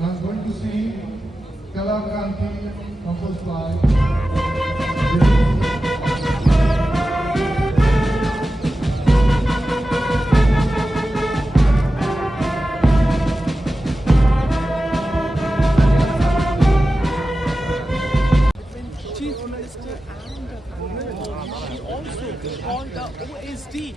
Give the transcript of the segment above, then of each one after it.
I'm going to see Kalakranti composed by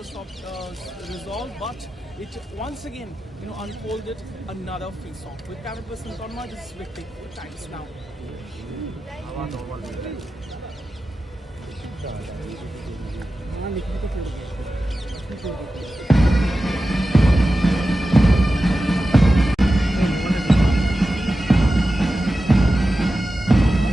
was uh, resolved, but it once again, you know, unfolded another face-off with Private Person Tanmay. This is victim four times now.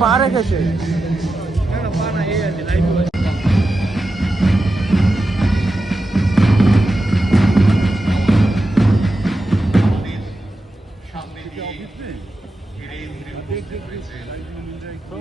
পা রেখেছে।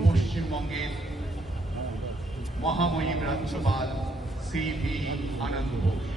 পশ্চিমবঙ্গের মহামহিম রাজ্যপাল C V Ananda Bose.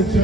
Thank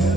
you.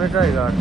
অনেকটাই গাছ।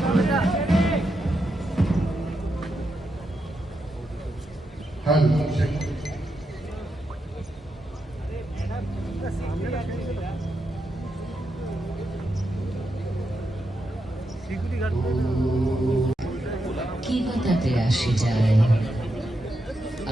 কি তাতে আসে যায়?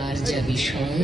আর যা বিষয়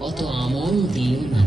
অত আমল দিন না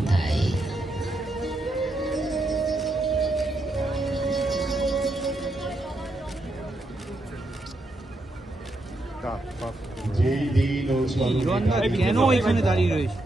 কেন এখানে দাঁড়িয়ে রয়েছে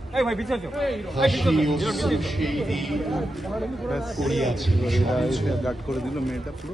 গার্ড করে দিল মেয়েটা পুরো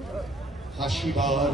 হাসিবার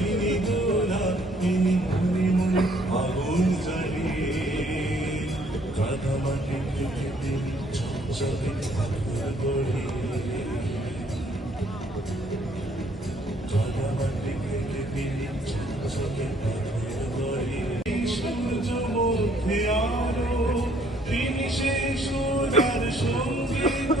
তিনি সেই সুরার সংগীত।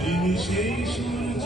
তিনি সেই সূর্য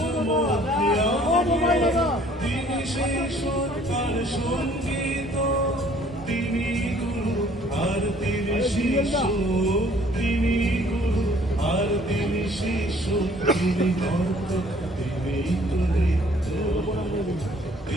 তিনি সেই সংগীত। তিনি গুরু আর তিনি শিশু।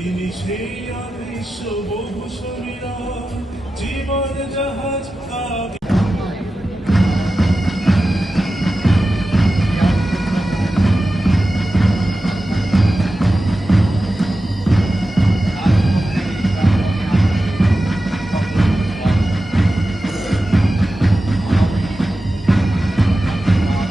তিনি সেই আদৃশ্য বহু সমীরণ জীবন জাহাজ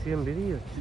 সিএম বেরিয়ে যাচ্ছে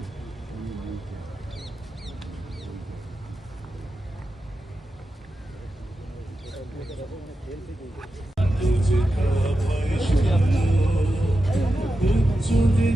তুঝে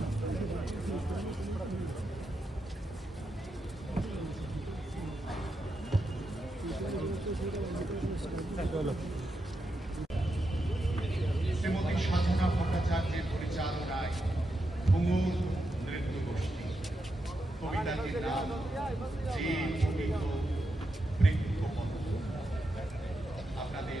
আপনাদের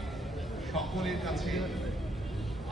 সকলের কাছে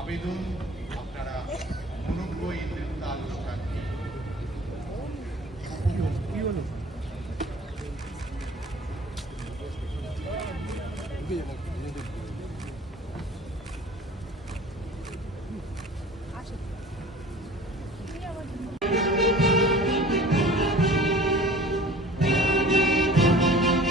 আবেদন আপনারা অনুগ্রহ এই নৃত্যানুষ্ঠানটি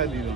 Gracias, Lina.